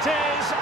it is,